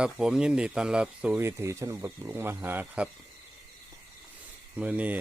ครับผมยินดีต้อนรับสู่วิถีชนบทลุงมหาครับมื่อนี้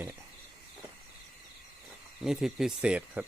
มีทิศพิเศษครับ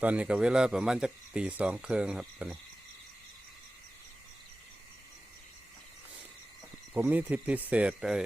ตอนนี้ก็เวลาประมาณจักตีสองเครื่องครับตอนนี้ ผมมีทิศพิเศษไอ้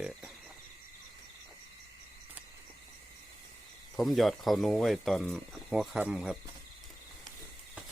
ผมหยอดเขาหนูไว้ตอนหัวค่ำครับ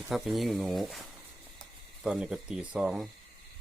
ถ้าไปยิ่งหนูตอนนี้ก็ตีสอง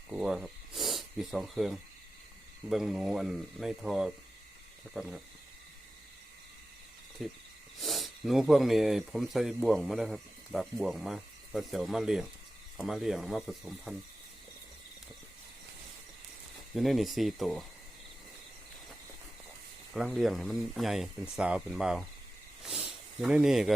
กลัวครับตีสองเครื่อง เบิ้งหนูอันในทอสักก่อนครับที่หนูพวกนี้ผมใส่บ่วงมาแล้วครับ ดักบ่วงมาก็เสียวมาเลี้ยงเอามาเลี้ยงมาผสมพันธุ์อยู่ในนี่สี่ตัวกำลังเลี้ยงให้มันใหญ่เป็นสาวเป็นเบาอยู่ในนี่ก็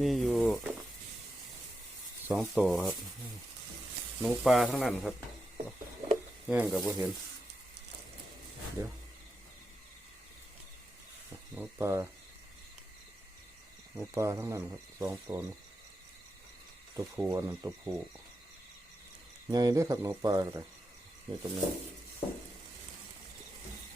นี่อยู่สองตัวครับ หนูปลาทั้งนั้นครับ แง่งกับบ่เห็น เดี๋ยวหนูปลาหนูปลาทั้งนั้นครับสองตัวนี้ตัวผู้อันนั้นตัวผู้ใหญ่เด้วยครับหนูปลาก็ได้นี่ตัวนี้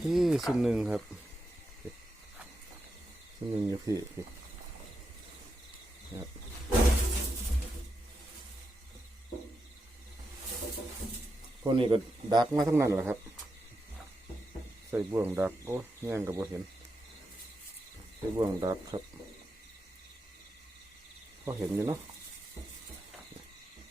ที่สุดหนึ่งครับซึ่งยังอยู่พี่ ครับพวกนี้ก็ดักมาทั้งนั้นแหละครับ ใส่บ่วงดักโอ้แย่งกับบ่เห็น ใส่บ่วงดักครับก็เห็นอยู่เนาะ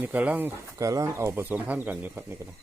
นี่กำลังกำลังเอาผสมพันธุ์กันอยู่ครับนี่ก็ได้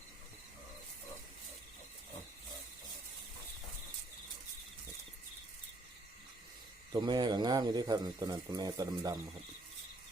ตัวแม่ก็งามอยู่ด้วยครับตัวนั้นตัวแม่ตัวดำๆครับ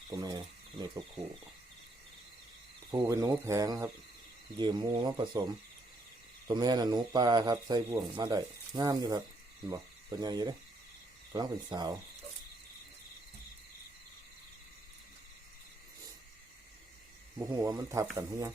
ตัวแม่นี่ตัวผู้ผู้เป็นหนูแพงครับ ยืมมูมาผสม ตัวแม่น่ะหนูปลาครับใส่บ่วงมาได้งามอยู่ครับเห็นบ่ตัวใหญ่อยู่เด้กำลังเป็นสาวบุหัวมันทับกันหรือยัง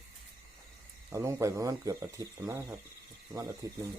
เอาลงไปประมาณเกือบอาทิตย์ประครับประมาณอาทิตย์หนึ่ง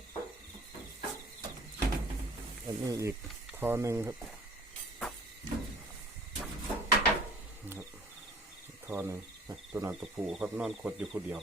อันนี้อีก ทอหนึ่งครับครับทอหนึ่งตัวนั้นตัวผู้ครับนอนขดอยู่ผู้เดียว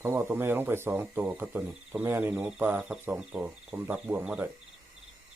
ผมเอาตัวแม่ลงไปสองตัวครับตัวนี้ ตัวแม่ในหนูปลาครับสองตัวผมดักบ่วงมาได้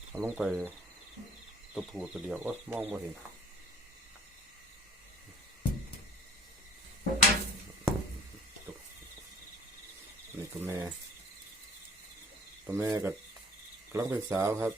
เอาลงไปตัวผู้ตัวเดียวโอ้มองไม่เห็นตัวแม่ ตัวแม่ก็ กำ ลังเป็นสาวครับ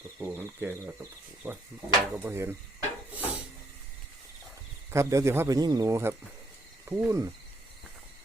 ตัวผู้มันแก่แล้วตัวผู้ว่าเราก็บ่เห็น ครับเดี๋ยวจะพาไปยิ่งหนูครับพูน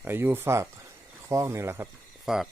อายุฝากคล้องนี่แหละครับ ฝาก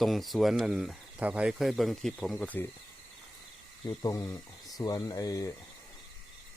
ตรงสวนอันถ้าใครเคยเบิ่งคลิปผมก็สิอยู่ตรงสวนไอ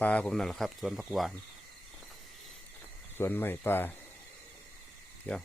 ปลาผมนั่นแหละครับสวนผักหวานสวนไม้ปลาเดี๋ยว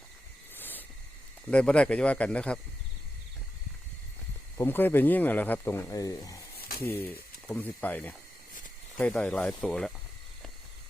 ได้บ่ได้ก็จะว่ากันนะครับ ผมเคยไปยิ่งน่ะแหละครับ ตรงไอ้ที่ผมสิไปเนี่ย เคยได้หลายตัวแล้ว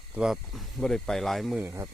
แต่ว่าไม่ได้ไปหลายมือครับ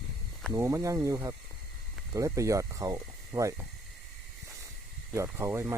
หนูมันยังอยู่ครับ ก็เลยไปหยอดเขาไว้หยอดเขาไว้ไหม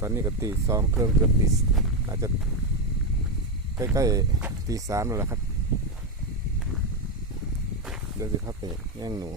ตอนนี้ก็ตีสองเครื่องเกือบตีอาจจะใกล้ๆตีสามแล้วละครับ เดี๋ยวสิครับไปแย่งหนู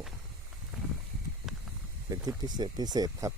เป็นทิปพิเศษพิเศษครับ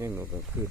ย่งหนูกลางคืน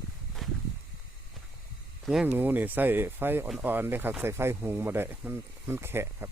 แย่งหนูนี่ใส่ไฟอ่อนๆเลยครับ ใส่ไฟหุงมาได้ มันมันแขะครับ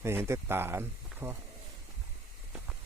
ให้เห็นแต่ตานเพราะ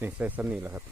นี่ใส่สนี่แหละครับ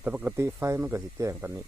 แต่ปกติไฟมันก็สิแจ้งกันนี้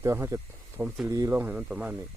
เดี๋ยวเขาจะผมสิรีลงให้มันประมาณนี้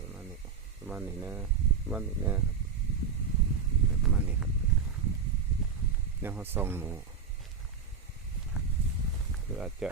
ประมาณนี้ ประมาณนี้นะประมาณนี้นะครับประมาณนี้ครับเนี่ยเขาส่องหนู รืออาจจะ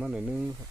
มาณหน่อยนึงครับ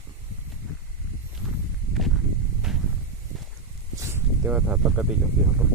แต่ว่าถ้าปกติอย่างที่เขาต้อง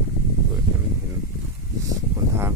เปิดให้มันเห็นหนทาง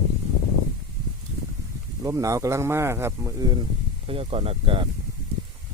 ลมหนาวกำลังมากครับ มืออื่นพยากรณ์อากาศ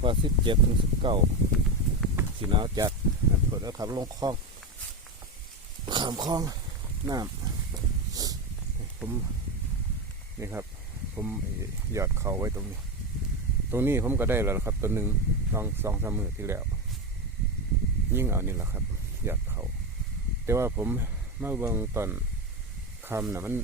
ว่าสิบเจ็ดถึงสิบเก้าสีหนาวจัดเปิดแล้วขับลงคลองขามคลองน้ำผมนี่ครับ ผมหยอดเขาไว้ตรงนี้ ตรงนี้ผมก็ได้แล้วล่ะครับ ตัวหนึ่งสองสองสามมือที่แล้ว ยิ่งเอานี่แหละครับ หยอดเขา แต่ว่าผมเมื่อเบิ่งตอนคำน่ะมัน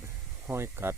ห้อยกัด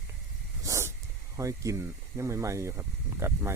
ห้อยกินยังใหม่ๆอยู่ครับ กัดใหม่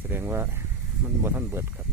แสดงว่ามันบท่านเบิดครับ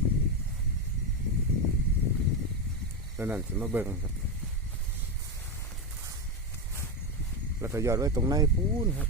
แล้วนั่นสิมาเบิ่งครับแล้วก็หยอดไว้ตรงในพูนครับ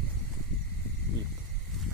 อีก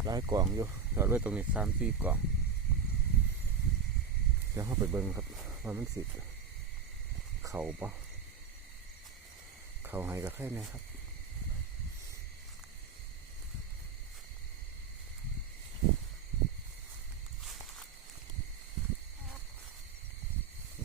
หลายกล่องอยู่ หยอดไว้ตรงนี้สามสี่กล่อง เดี๋ยวเข้าไปเบิ่งครับว่ามันสิเข่าปะเข่าให้กับแค่ไหนครับ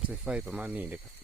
ใส่ไฟประมาณนี้เลยครับ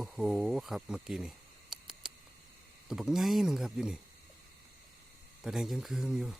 โอ้โหครับเมื่อกี้นี่ตัวบักไงหนึ่งครับอยู่นี่ตาแดงยังคืงอยู่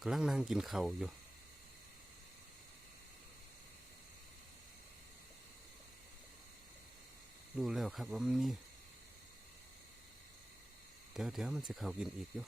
กำลังนั่งกินเข้าอยู่รู้แล้วครับว่ามันนี่เดี๋ยวเดี๋ยวมันจะเข้ากินอีกอยู่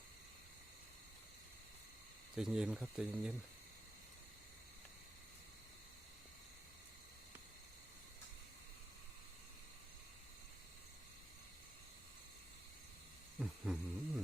ใจเย็นครับใจเย็นๆอื้อหือ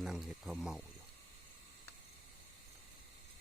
นั่งเห็ดเขาเมาอยู่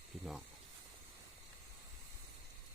พี่น้อง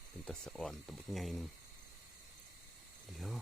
เป็นตะสะอ่อนตะบุกไงหนึงเดี๋ยว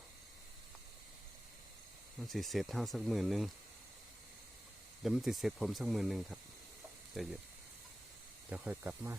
มันสิเสร็จเท่าสักหมื่นหนึ่งเดี๋ยวมันสิเสร็จผมสักหมื่นหนึ่งครับใจเย็นเดี๋ยวค่อยกลับมา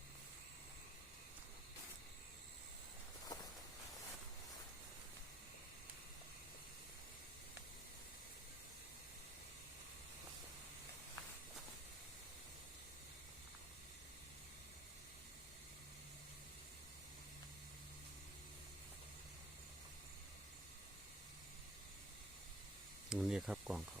นี้ครับกล่องเขา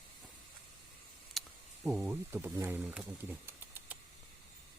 โอ้ยตัวบักใหญ่หนึ่งครับเมื่อกี้นี่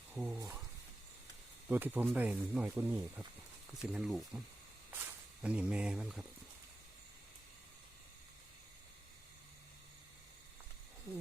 โอ้ตัวที่ผมได้น้อยกว่านี้ครับ ก็สิเป็นลูกมันอันนี้แม่มันครับโอ้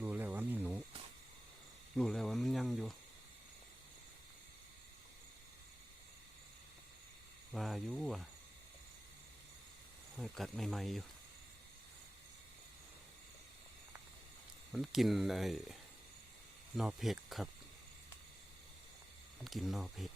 รู้แล้วว่ามีหนู รู้แล้วว่ามันยังอยู่ ว่าอยู่อะ ให้ กัดใหม่ๆอยู่ มันกินไอ้นอเพกครับ มันกินนอเพก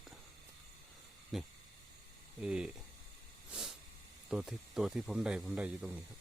นี่เอตัวที่ตัวที่ผมได้ผมได้อยู่ตรงนี้ครับ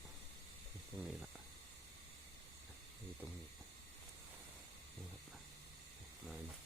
ตรงนี้ละอยู่ตรงนี้นี่ครับมานี่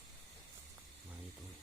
มาอยู่ตรงนี้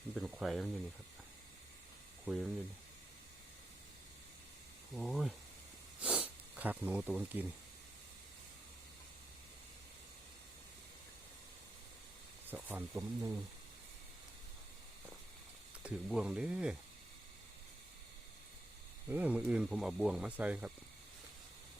มันเป็นไข่มันอยู่นี่ครับคุยมันอยู่นี่ โอ้ยคักหนูตัวกี้นี่สะอ่อนตัวมันหนึ่งถือบ่วงเด้เออมืออื่นผมเอาบ่วงมาใส่ครับ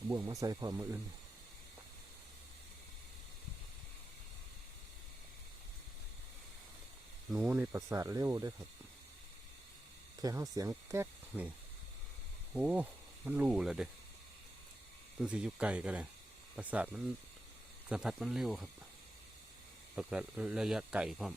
บ่วงมาใส่พร้อมมืออื่นหนูในประสาทเร็วเด้ครับ แค่เขาเสียงแก๊กนี่ อ้ มันรู้เลยเด็กตึงสีอยู่ไกลก็เลยประสาทมันสัมผัสมันเร็วครับแล้วก็ระยะไกลพร้อม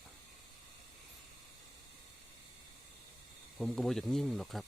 ผมก็บ่อยากยิ่งหรอกครับ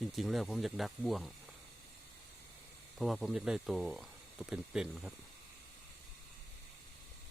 จริง ๆ แล้วผมอยากดักบ่วง เพราะว่าผมอยากได้ตัวตัวเป็นๆครับ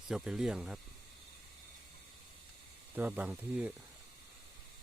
เสียวไปเลี้ยงครับ แต่ว่าบางที่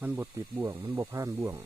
มันบดติดบ่วง มันบ่ผ่านบ่วง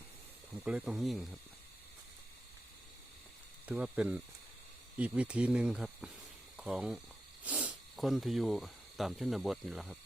ผมก็เลยต้องยิ่งครับ ถือว่าเป็นอีกวิธีหนึ่งครับของคนที่อยู่ตามชนบทนี่แหละครับ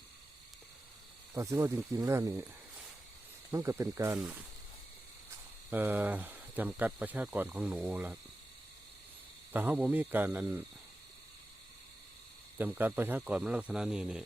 ตอนที่ว่าจริงๆแล้วนี่ มันก็เป็นการจำกัดประชากรของหนูละครับแต่เขาบ่มีการอันจำกัดประชากรในลักษณะนี้นี่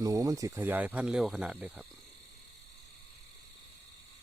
หนูมันสิขยายพันธุ์เร็วขนาดเลยครับ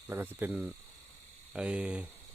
แล้วก็จะเป็นไอ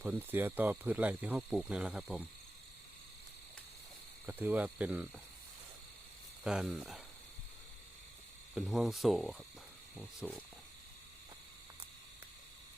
ผลเสียต่อพืชไร่ที่เขาปลูกนี่แหละครับ ผม ก็ถือว่าเป็นการเป็นห่วงโซ่ครับห่วงโซ่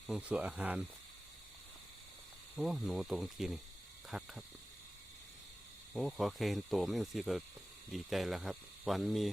ห่วงโซ่อาหารโอ้หนูตัวเมื่อกี้นี่คักครับ โอ้ขอแค่เห็นตัวไม่ยังสิก็ดีใจแล้วครับ วันมี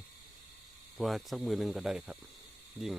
ตัวสักมือหนึ่งก็ได้ครับ ยิ่ง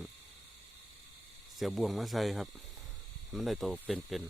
สียบ่วงมาใส่ครับ มันได้โตเป็น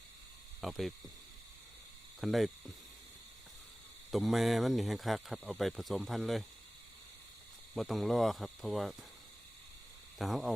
ๆเอาไปคันได้ตัวแม่มันนี่แห้งคักครับ เอาไปผสมพันธุ์เลยบ่ต้องรอครับ เพราะว่าถ้าเขาเอา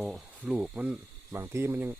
ลูกมันบางที่มันยัง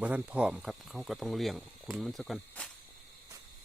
บ่ทันพร้อมครับ เขาก็ต้องเลี้ยงคุณมันซะก่อน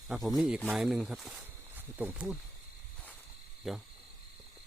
อะผมมีอีกไม้หนึ่งครับตรงพูดเดี๋ยว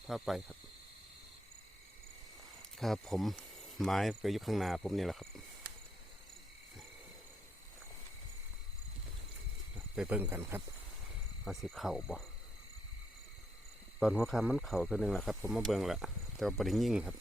พาไปครับ ครับผม ไม้ก็อยู่ข้างนาผมนี่แหละครับ ไปเบิ่งกันครับว่าสิเข่าบ่ตอนหัวคำมันเข่าตัวหนึ่งแหละครับ ผมมาเบิ่งแล้วแต่ว่าบริยิ่งครับ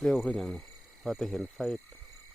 เร็วขึ้นอย่างนี้พอจะเห็นไฟ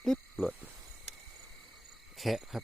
ลิบหลดแคะครับ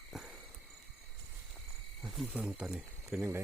มาเบิ่งตอนนี้เป็นยังไง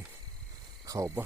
เข่าบ่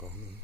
กล่องหนึง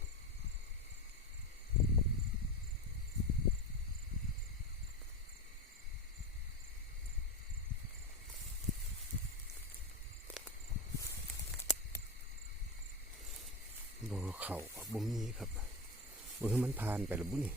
บ่ เข่าครับบ่มีครับบ่ให้มันผ่านไปหรือบุนี่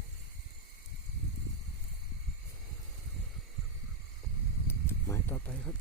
ไม้ต่อไปครับ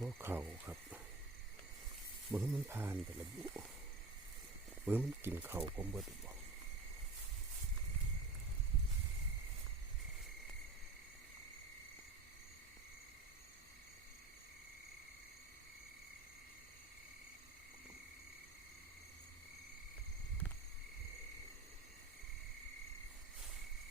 บ่เข่าครับบ่อมันผ่านไปและบุบ่ให้มันกินเข่าผมเบิดบ่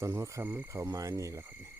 ตอนหัวคำมันเข้ามานี่แหละครับนี่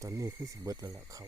ตอนนี้คือสิเบิดแล้วล่ะเขา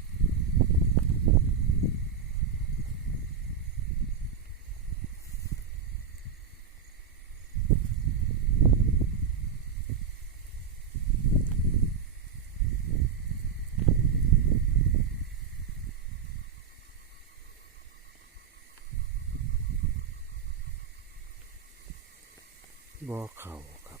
บ่อเขาครับ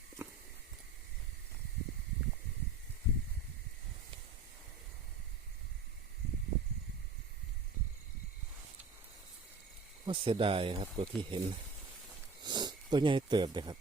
ว่าเสียดายครับตัวที่เห็น ตัวใหญ่เติบเลยครับ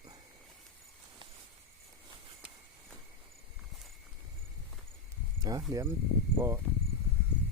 นะเดี๋ยวมันบอ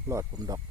หลอดผมดอก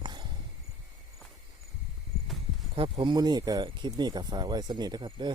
ครับผมมื้อนี้กับคลิปนี้กับฝากไว้สนิทนะครับเด้อ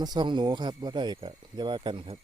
มาซ่องหนูครับว่าได้กับอย่าว่ากันครับ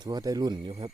ถือว่าได้รุ่นอยู่ครับ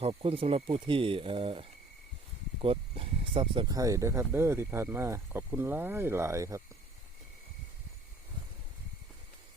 ขอบคุณสำหรับผู้ที่กดซับสไครต์ด้วยครับ เด้อที่ผ่านมา ขอบคุณหลายหลายครับ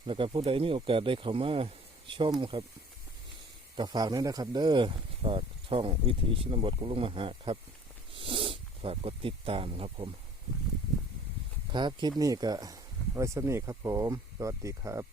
แล้วก็ผู้ใดมีโอกาสได้เข้ามาชมครับก็ฝากด้วยนะครับ เด้อฝากช่องวิถีชนบทกุลุงมหาครับ ฝากกดติดตามครับผม ครับคลิปนี้ก็ไว้สนิทครับผม สวัสดีครับ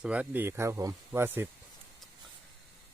สวัสดีครับผมว่าสิ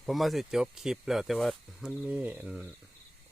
ผมว่าสิจบคลิปแล้วแต่ว่ามันมี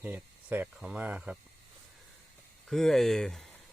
เหตุแสกเข้ามาครับ คือไอ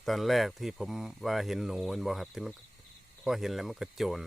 ตอนแรกที่ผมว่าเห็นหนูบอกครับที่มันพอเห็นแล้วมันก็โจร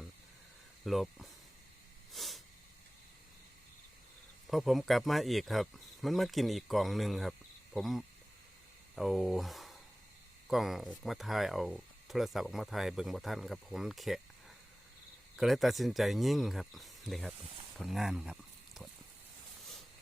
หลบ พอผมกลับมาอีกครับ มันมากินอีกกล่องหนึ่งครับ ผมเอากล้องออกมาถ่ายเอาโทรศัพท์ออกมาถ่ายเบิ่งบ่ท่านครับ ผมแขะก็เลยตัดสินใจยิ่งครับนี่ครับ ผลงานครับโทษ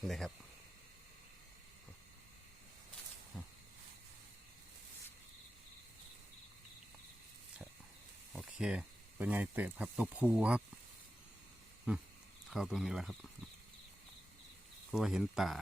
นี่ครับโอเค ตัวใหญ่เติบครับตัวภูครับเข้าตรงนี้แล้วครับ ราะว่าเห็นตา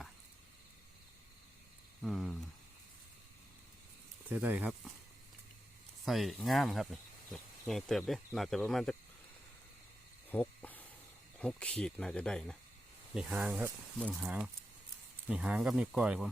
อืมใช้ได้ครับ ใส่ง่ามครับนี่ใหญ่เติบเด้น่าจะประมาณจะหกหกขีดน่าจะได้นะนี่หางครับ เบื้องหางนี่หางกับนี่ก้อยผม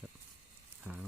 ครับหาง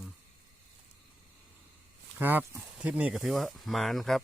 ครับทริปนี้ก็ถือว่าหมานครับ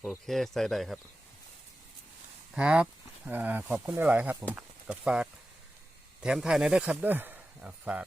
โอเคใส่ได้ครับ ครับ อขอบคุณหลายๆครับ ผมกับฝากแถมไทยในอยเด้อครับเด้อฝาก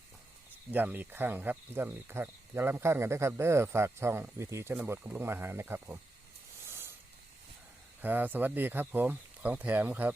ย้ำอีกครั้งครับย้ำอีกครั้งอย่าล้ำข้านกันเด้ครับ เด้อฝากช่องวิถีชนบทกับลุงมาหานะครับผมครับสวัสดีครับผมของแถมครับ